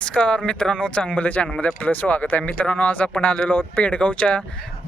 नमस्कार मित्रांनो चांगलं चॅनलमध्ये आपलं स्वागत आहे. मित्रांनो आज आपण आलेलो आहोत पेडगावच्या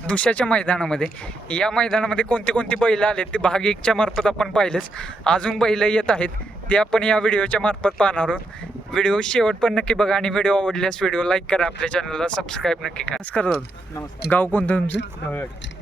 दुशाच्या मैदानामध्ये. या मैदानामध्ये कोणती कोणती बैल आलेत? ते भाग एकच्या मार्फत आपण पाहिलेच. अजून बैल येत आहेत. ते आपण या व्हिडिओच्या मार्फत पाहणार आहोत. व्हिडिओ शेवट पण नक्की बघा आणि व्हिडिओ आवडल्यास व्हिडिओ लाईक करा. आपल्या चॅनलला सबस्क्राईब नक्की करा. नमस्कार दादा. नमस्कार. गाव कोणतं तुमचं?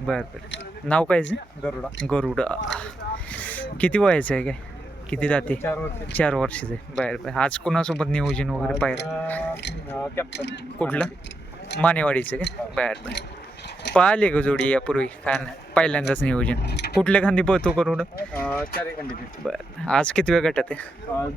बरं बरं. नाव काय गरुडा. गरुडा. किती वयाचं आहे काय? किती जाते? चार वर्ष चार वर्षाचे. बाहेर बाहेर आज कोणासोबत नियोजन वगैरे कॅप्टन कुठलं? मानेवाडीचं का? बाहेर बाहेर पाहिले का जोडी यापूर्वी? काय नाही पहिल्यांदाच नियोजन. कुठल्या खांदी पळतो करून बरं. आज किती वेळ गटात आहे? आज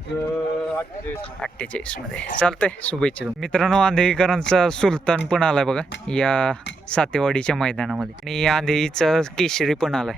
अठ्ठेचाळीस अठ्ठेचाळीस. मध्ये चालतंय. शुभेच्छा मित्रांनो आंधेकरांचा सुलतान पण आलाय बघा. या सातेवाडीच्या मैदानामध्ये. आणि आंधेईचा केशरी पण आलाय.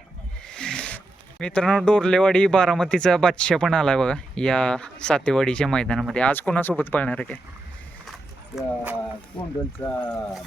मित्रांनो डोरलेवाडी बारामतीचा बादशाह पण आलाय बघा या सातेवाडीच्या मैदानामध्ये. आज कोणासोबत पळणार आहे? काय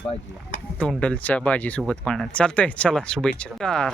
बाजी. तोंडलच्या बाजीसोबत चालतंय चला शुभेच्छा.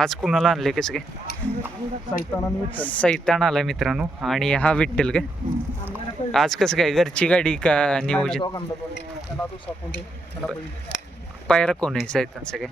आज कुणाला आणले कसं काय? सैताना सैतान आलाय मित्रांनो आणि हा विठ्ठल काय? आज कसं काय घरची गाडी का नियोजन. पायरा कोण आहे सैतानचं काय?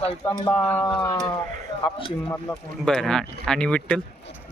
सैतानला हापशिंग मधला कोण? बरं आणि विठ्ठल?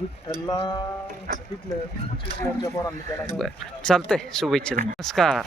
विठ्ठलला तिथलं चिखल्याच्या पोरांनी त्याला बरं. चालतंय शुभेच्छा. नमस्कार.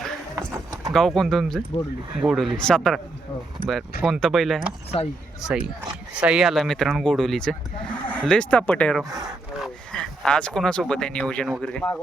गाव कोणतं तुमचं? गोडली. गोडोली. सातारा? हो. बरं. कोणतं बैल आहे? साई. साई. साई आला मित्रांनो गोडोलीचं. लयच तापट आहे राव आज कोणासोबत आहे नियोजन वगैरे काय?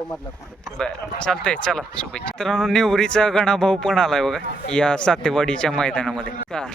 बरं चालतंय चला शुभेच्छा. मित्रांनो नेवरीचा गणाभाऊ पण आलाय बघा या सातेवाडीच्या मैदानामध्ये. का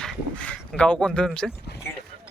गाव कोणतं तुमचं?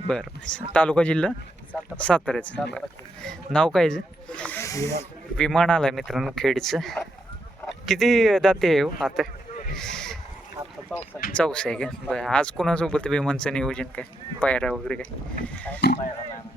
बरं तालुका जिल्हा? साताऱ्याचं. बरं. नाव काय आहे विमान आलाय मित्रांनो खेडचं. किती दाते आहे हो आता? चौसा आहे का? बरं आज कोणासोबत विमानचं नियोजन काय? पायरा वगैरे काय?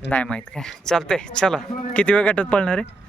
नाही माहीत काय. चालतंय चला. किती वेळ गटात पळणार आहे?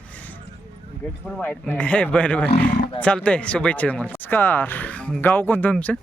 बरं बरं. चालतंय शुभेच्छा तुम्हाला. नमस्कार. गाव कोणतं तुमचं?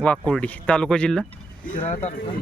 वाकुर्डी. तालुका जिल्हा?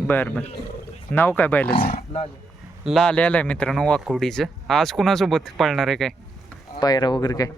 बरं बरं. नाव काय पाहिलंच लाल. लाल आलाय मित्रांनो वाकुर्डीचं. आज कुणासोबत पळणार आहे काय? पायरा वगैरे काय?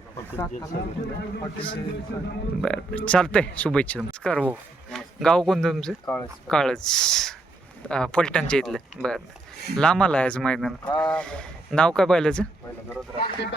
बरं बरं. चालतंय शुभेच्छा नमस्कार भाऊ. गाव कोणतं तुमचं? काळच फलटणच्या इथलं. बरं लांब आला आज मैदान. नाव काय पाहिलंच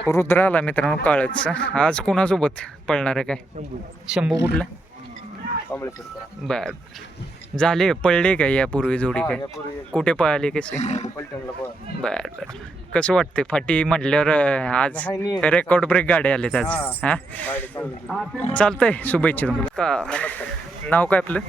रुद्र आला मित्रांनो काळच आज कोणासोबत पळणार आहे काय? शंभू कुठला? बर. झाले पळले काय यापूर्वी जोडी काय? कुठे पळाले कसे बर बर. कसं वाटते फाटी म्हटल्यावर आज रेकॉर्ड ब्रेक गाड्या आलेत आज हा चालतंय शुभेच्छा तुम्हाला. का? नाव काय आपलं?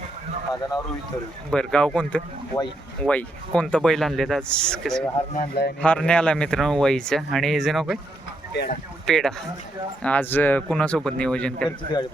माझं नाव रोहित बरं गाव कोणतं? वाई. वाई. कोणतं बैल आणलेत आज? कसं? हरणे आला मित्रांनो वाईचं. आणि हे जे नाव काय? पेढा. आज कुणासोबत नियोजन काय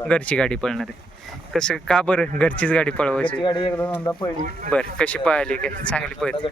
घरची गाडी पळाली. पळणार आहे. कसं का बरं घरचीच गाडी पळवायची? गाडी एकदा दोनदा पडली बरं कशी पळाली? काय चांगली पळते.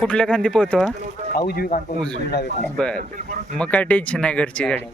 कुठल्या खांदी पळतो हा? उजवी उजवी. बरं. मग काय टेन्शन नाही घरची गाडी.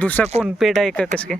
दुसरा कोण? पेढा आहे का कसं काय?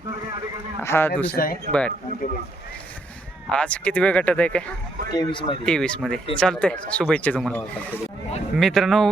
हा दुसरा. बरं. आज किती वेळ गटात आहे काय? तेवीसमध्ये तेवीसमध्ये चालतंय. शुभेच्छा तुम्हाला. हो. मित्रांनो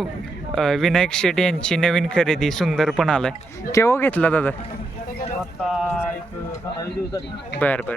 विनायक शेट्टी यांची नवीन खरेदी सुंदर पण आलाय. केव्हा घेतला दादा. बर बर.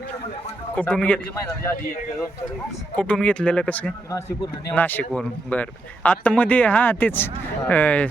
कुठून घेत दिवस. कुठून घेतलेलं कसं काय? नाशिकवरून बर आता मध्ये हा तेच.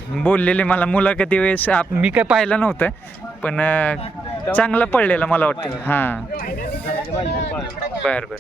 बोललेले मला मुलाखती वेळेस आप- मी काय पाहिलं नव्हतं. पण चांगला पडलेला मला वाटतं. हां. बर बर.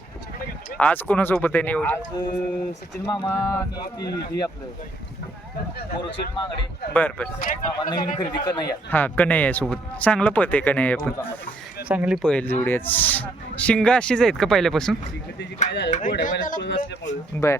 आज कोणासोबत आहे नियोजन? आज सचिन मामा आणि ती ही आपलं. मोरशेट मांगडे. बर बर. मामा नवीन खरेदी कन्हैया. हा कन्हैया सोबत चांगलं पळत आहे कन्हैया पण. चांगली पळेल जोडी आज. शिंगा अशीच आहेत का पहिल्यापासून? तिकडे त्याची काय झालं? गोड्या महिन्यात पळत असल्यामुळं. बर.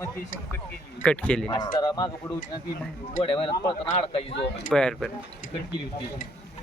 मग ती केली. कट केलेली असं जरा मागं पुढे होती ना ती मग गोड्या महिन्यात पळताना अडकायची जो बर बर. कट केली होती.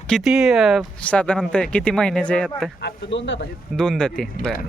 किती अं, साधारणतः किती महिन्याचे आहे आता? आता दोन दादा दोन दाते बर.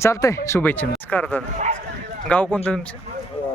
चालतंय शुभेच्छा. नमस्कार दादा. गाव कोणतं तुमचं?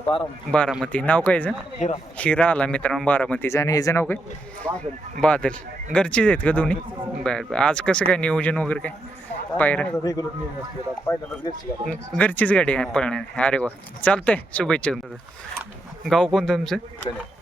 बारा बारामती. नाव काय याचं? हिरा. हिरा आला मित्रांनो बारामतीचं. आणि ह्याचं नाव काय? बादल. बादल. घरचीच आहेत का दोन्ही? बर बर. आज कसं काय नियोजन वगैरे काय? पायरा? रेग्युलर नियम असते. पहिल्यांदाच घरची गाडी घरचीच गाडी आहे पळणार अरे वा. चालतंय शुभेच्छा दादा गाव कोणतं तुमचं?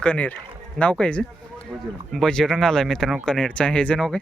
कनेर. नाव काय याचं? बजरंग. आलाय मित्रांनो कनेरचा. हे जे नाव काय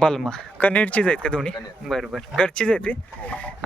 बलमा. कनेरचीच आहेत का दोन्ही? बरं बरं. घरचीच आहेत ते?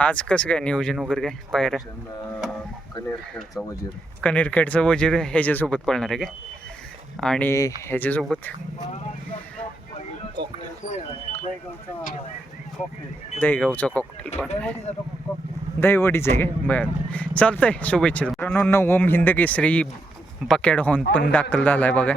आज कसं काय नियोजन वगैरे काय पायऱ्या? कनेर खेळचा वजीर. कनेरखेडचं वजीर ह्याच्यासोबत पळणार आहे काय आणि ह्याच्यासोबत? दहीगावचा कॉकटेल पण. दहीवडीच आहे काय बरं. चालतंय शुभेच्छा. मित्रांनो नवम हिंद केसरी बकेड होऊन पण दाखल झालाय बघा.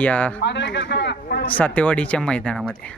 या सातेवाडीच्या मैदानामध्ये.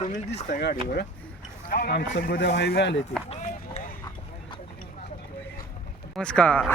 तुम्ही गाडीवर. आमचं गोद्या भाई आले ते. नमस्कार.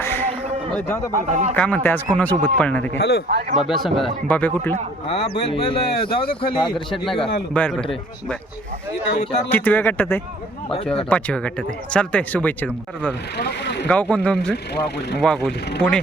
काय म्हणते आज कोणासोबत पळणार आहे काय? हॅलो. बाब्या संघ बाबे कुठलं? हा बैल बैल जाऊ दे खाली. नाही का? बरं बरं. बरं. किती वेळ गट्टात आहे? पाचव्या गट्टात आहे. चालतंय शुभेच्छा तुम्हाला. बरं दादा गाव कोणतं तुमचं? वाघोली. पुणे?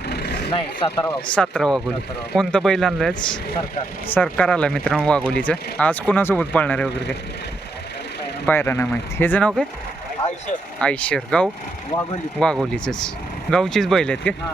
नाही सातारा सातरा वाघोली. कोणतं बैल आणलंय आज? सरकार. सरकार आलं मित्रांनो वाघोलीचं. आज कोणासोबत पाळणार आहे वगैरे काय? पायरा नाही माहिती ह्याचं नाव काय? आयशर. गाव? वाघोली. वाघोलीचंच. गावचीच बैल आहेत का?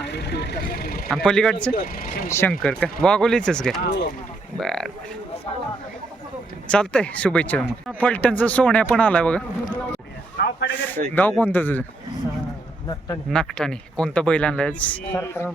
आणि पलीकडचं? शंकर. का? वाघोलीचंच काय बर. चालतंय शुभेच्छा मग फलटणचं सोन्या पण आलाय बघा. गाव कोणतं तुझं? नागठाणे कोणतं बैल आणलाय?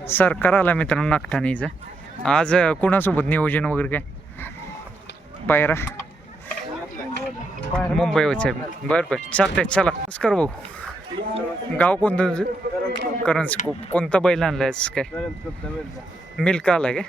सरकार. आला मित्रांनो नागठाणेचं आज कुणासोबत नियोजन वगैरे काय? पायरा? मुंबईवरच आहे बरं बरं. चालतंय चला. नमस्कार भाऊ. गाव कोणतं तुझं? करंज कोणता बैल आणलाय आहेस काय? मिल्क आला काय?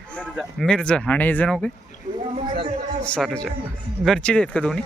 मिर्झा आणि हे नाव काय? सरजा. घरचीच आहेत का दोन्ही?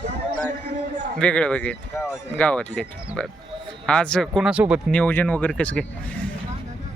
वेगळे वेगळे आहेत. गावातले आहेत. बरं. आज कोणासोबत नियोजन वगैरे कसं काय?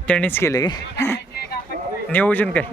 त्यांनीच केलं काय? नियोजन काय?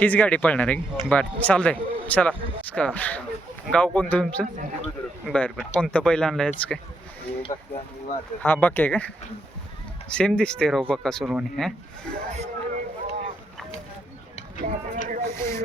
हीच गाडी पळणार आहे की? बरं चालतंय. चला. नमस्कार. गाव कोणतं तुमचं? बरं बरं. कोणतं बैल आणलं आहेच काय? हा बके आहे का? सेम दिसते राव बका सुरवानी हा?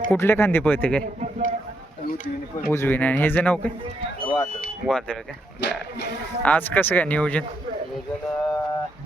कुठल्या खांदी पळते काय? उजवी नाही ह्याचं नाव काय? वादळ काय आज कसं काय नियोजन?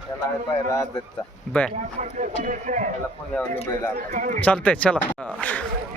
त्याला आहे पायरा आदतचा बर. त्याला पुण्यावर बैल आला चालतंय चला.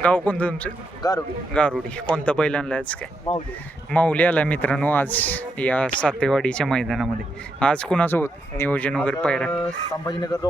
गाव कोणतं तुमचं? गारुडी. गारुडी. कोणता बैल आणला आज काय? माऊली. माऊली आला मित्रांनो आज या सातेवाडीच्या मैदानामध्ये. आज कुणासोबत नियोजन वगैरे पायरा? संभाजीनगर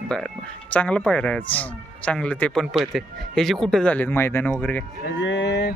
बर बर. चांगलं पायरा आहे आज. चांगलं ते पण पळते हे जे कुठे झालेत मैदान वगैरे काय? म्हणजे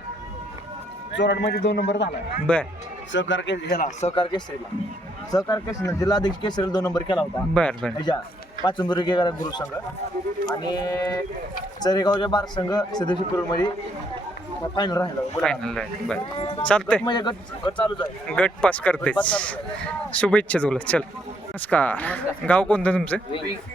चोराडमध्ये दोन नंबर झाला बर. सहकार ह्याला सहकार केसरीला. सहकार केसरी जिल्हाध्यक्ष केसरीला दोन नंबर केला होता. बर बर. ह्याच्या पाचंबरी गेला गुरु संघ. आणि चरेगावच्या बार संघ सदस्यपूरमध्ये फायनल राहिला फायनल आहे बर. चालतंय. म्हणजे गट गट चालूच आहे. गट पास करतेच. शुभेच्छा तुला. चल. नमस्कार. गाव कोणतं तुमचं?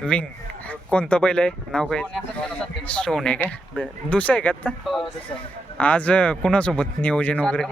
विंग. कोणतं बैल आहे? नाव काय? सोने का दुसरं आहे का आत्ता? आज कुणासोबत नियोजन वगैरे?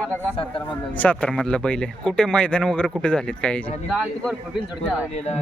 सातारमधलं बैल आहे. कुठे मैदान वगैरे कुठे झालेत काय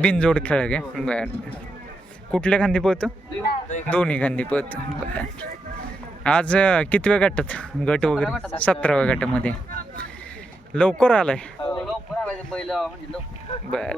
बिनजोड खेळ का बर. कुठल्या खांदी पळतो? दोन्ही खांदी पळतो. आज कितव्या गटात? गट वगैरे? सतराव्या गटामध्ये. लवकर आलाय. बर.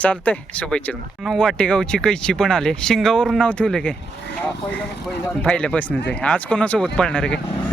चालतंय शुभेच्छा तुम्हाला. वाटेगावची कैची पण आले. शिंगावरून नाव ठेवलं काय? पहिल्यापासूनच आहे. आज कोणासोबत पळणार आहे काय?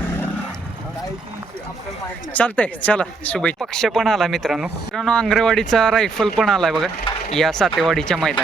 चालतंय चला शुभेच्छा. पक्ष पण आला मित्रांनो. मित्रांनो आंग्रेवाडीचा रायफल पण आलाय बघा. या सातेवाडीच्या मैदान